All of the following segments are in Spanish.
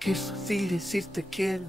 Qué fácil decir te quiero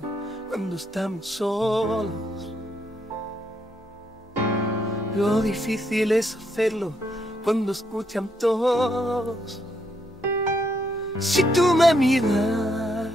cuando estamos solos. Lo difícil es hacerlo cuando escuchan todos. Si tú me miras,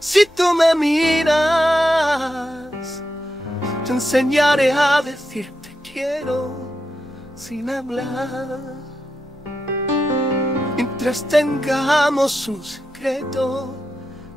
si tú me miras, te enseñaré a decirte quiero sin hablar. Mientras tengamos un secreto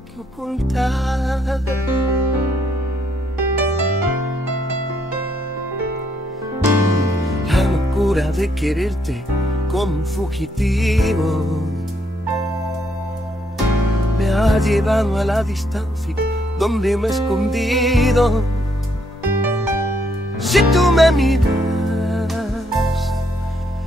que ocultar. La locura de quererte como fugitivo me ha llevado a la distancia donde me he escondido. Si tú me miras,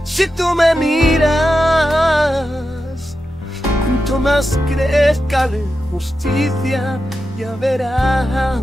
si tú me miras, más crezca la injusticia, ya verás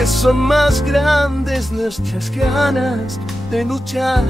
que son más grandes nuestras ganas de luchar.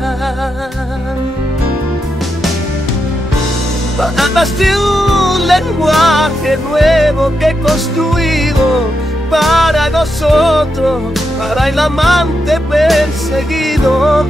Palabras de un lenguaje nuevo que construido para nosotros, para el amante perseguido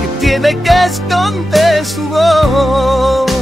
que tiene que esconder su voz.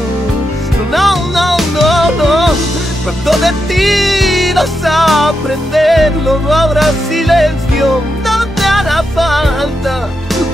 No, no, no, no, cuando decidas aprenderlo no habrá silencio, no te hará falta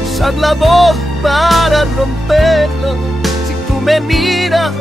usar la voz para romperlo. Si tú me miras,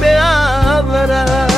me hablarás.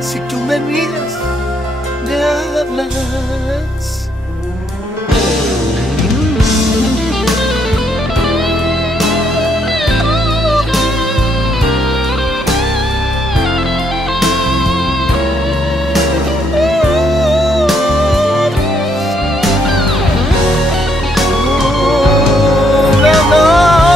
Si tú me miras, me hablas.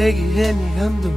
Seguiré negando,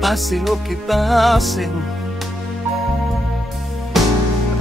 pase lo que pase,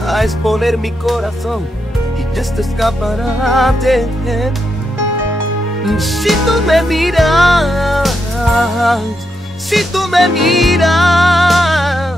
a exponer mi corazón y este escaparate. Si tú me miras, si tú me miras,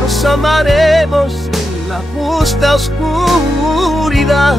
nos amaremos en la justa oscuridad.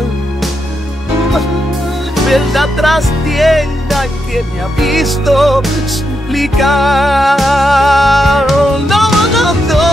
Verdad tras tienda que me ha visto suplicar. No, no, no,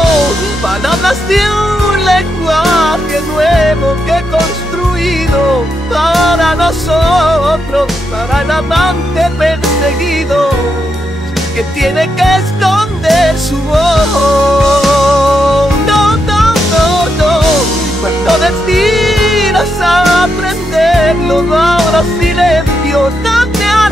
palabras de un lenguaje nuevo que he construido para nosotros, para el amante perseguido que tiene que esconder su voz.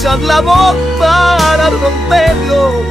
usas la voz para romperlo.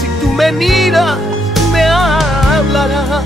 Si tú me miras, me hablarás.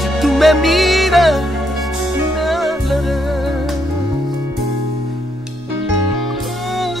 Si tú me miras, me hablarás.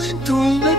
Si tú me